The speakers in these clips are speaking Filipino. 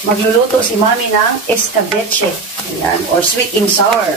Magluluto si mami ng escabeche. Ayan, or sweet and sour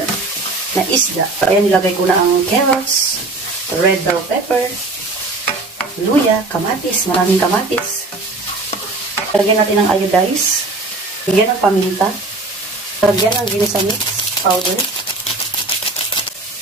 na isda. Ayan, nilagay ko na ang carrots, red bell pepper, luya, kamatis, maraming kamatis. Lagyan natin ng iodize. Lagyan ng paminta. Lagyan ng ginisa mix powder.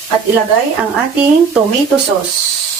At ilagay ang ating tomato sauce.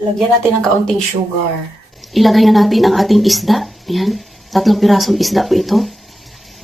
Lagyan natin ng kaunting sugar. Ilagay na natin ang ating isda. Ayan. Tatlong pirasong isda po ito.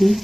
Hmm.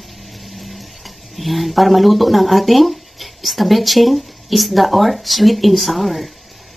Ayan. Para maluto ng ating escabeche isda or sweet and sour.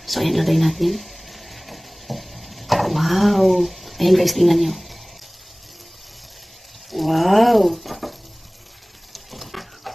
So, ayan, lagay natin. Wow! Ayan guys, tingnan nyo. Wow!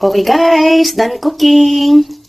Okay guys, done cooking!